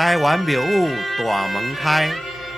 台湾庙宇大门开，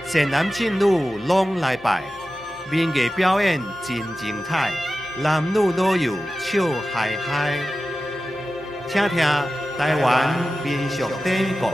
善男信女拢来拜。民艺表演真精彩，男女老幼笑嗨嗨。听听台湾民俗典故。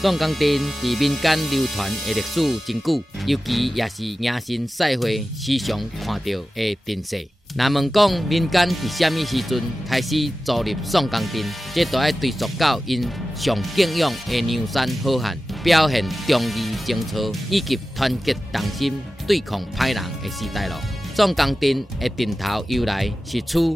宋江镇伫民间流传的历史真久，尤其也是迎新赛会时常看到的阵势。那问讲民间伫什么时阵开始造入宋江镇，这都要追溯到因上敬仰的牛山好汉，表现忠义情操以及团结同心对抗歹人的时代咯。宋江镇的镇头由来是取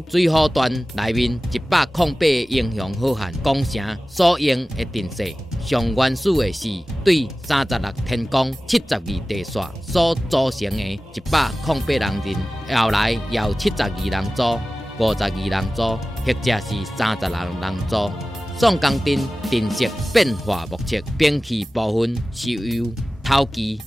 水浒传内面一百零八英雄好汉攻城所用的阵势。上原始的是对三十六天宫、七十二地煞所组成的一百零八人阵，后来由七十二人组、五十二人组，或者是三十六人组。宋江镇阵式变化莫测，兵器部分是由头旗、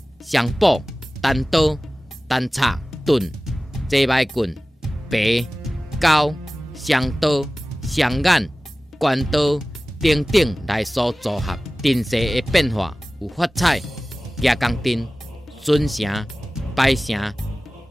双宝、单刀、单叉、盾、坐牌棍、白、高、双刀、双眼、关刀。等等来所组合，阵势的变化有发彩、夜光灯、巡城、摆城、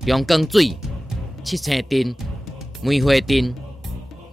阳光水、七星灯、梅花灯、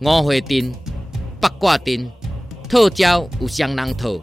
五花灯、八卦灯、套招有双人套、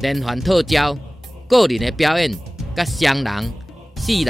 连环套招、个人的表演、甲双人、四人、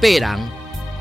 八人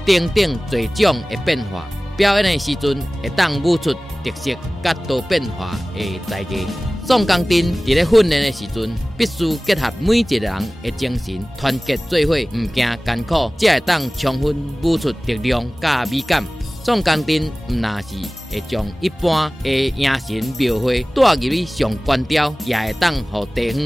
等等多种的变化。表演的时阵会当舞出特色甲多变化的才艺。宋江镇伫咧训练的时阵，必须结合每一个人的精神，团结做伙，毋惊艰苦，才会当充分付出力量甲美感。宋江镇毋那是会将一般的迎神庙会带入去上关雕，也会当互地方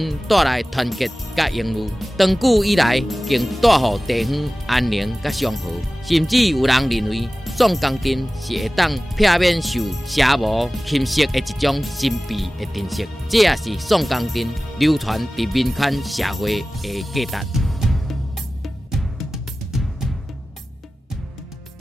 带来团结甲荣誉。长久以来，更带互地方安宁甲祥和，甚至有人认为。宋江镇是会当避免受邪魔侵蚀的一种神秘的阵式，这也是宋江镇流传伫民间社会的价值。